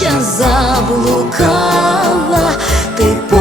удача заблукала, ти по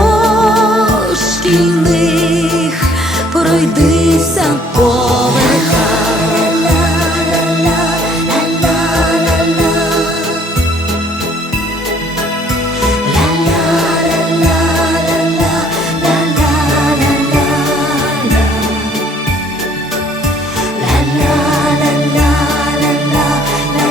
шкільних пройдися по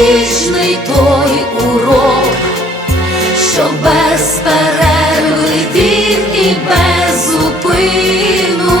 одвічний той урок, що без перерви вів і без зупину.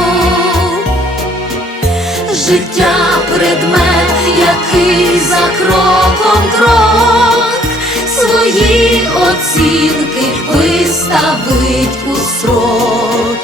Життя предмет, який за кроком крок свої оцінки виставить у строк,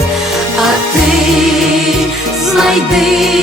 а ти знайди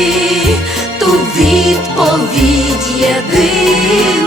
ту відповідь єдину,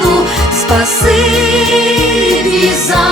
спасибі за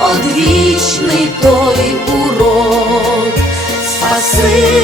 одвічний той урок, спасибі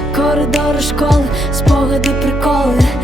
Коридори школи, спогади, приколи.